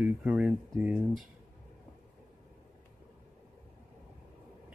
2 Corinthians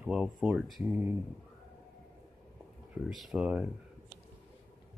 12 14, verse 5.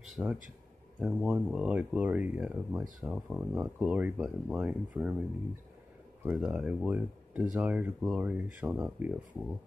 Such and one will I glory yet of myself, I will not glory but in my infirmities. For that I would desire to glory, shall not be a fool.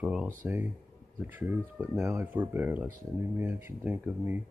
For I'll say the truth, but now I forbear, lest any man should think of me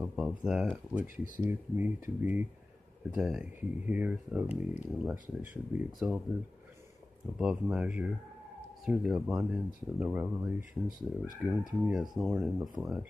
above that which he seeth me to be, that he heareth of me, unless I should be exalted above measure through the abundance of the revelations that was given to me a thorn in the flesh,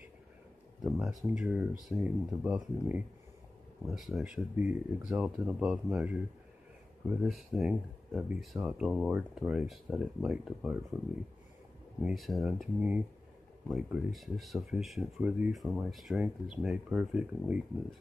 the messenger of Satan to buffet me, lest I should be exalted above measure. For this thing I besought the Lord thrice, that it might depart from me. And he said unto me, My grace is sufficient for thee, for my strength is made perfect in weakness.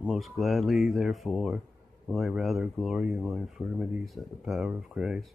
Most gladly, therefore, will I rather glory in my infirmities, that the power of Christ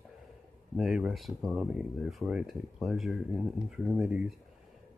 may rest upon me. Therefore, I take pleasure in infirmities,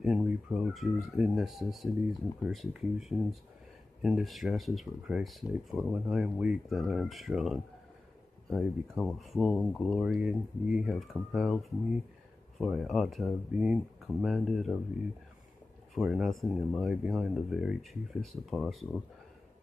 in reproaches, in necessities, in persecutions, in distresses for Christ's sake. For when I am weak, then I am strong. I become a fool in glorying. Ye have compelled me, for I ought to have been commanded of you. For nothing am I behind the very chiefest apostles,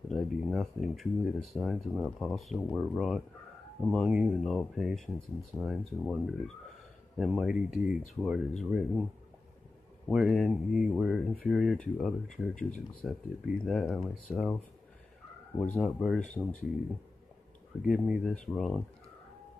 that I be nothing. Truly, the signs of an apostle were wrought among you in all patience and signs and wonders and mighty deeds, for it is written, wherein ye were inferior to other churches, except it be that I myself was not burdensome to you. Forgive me this wrong.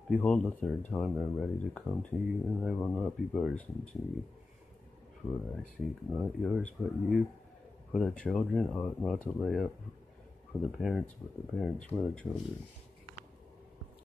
Behold, the third time I am ready to come to you, and I will not be burdensome to you. For I seek not yours, but you. For the children ought not to lay up for the parents, but the parents for the children.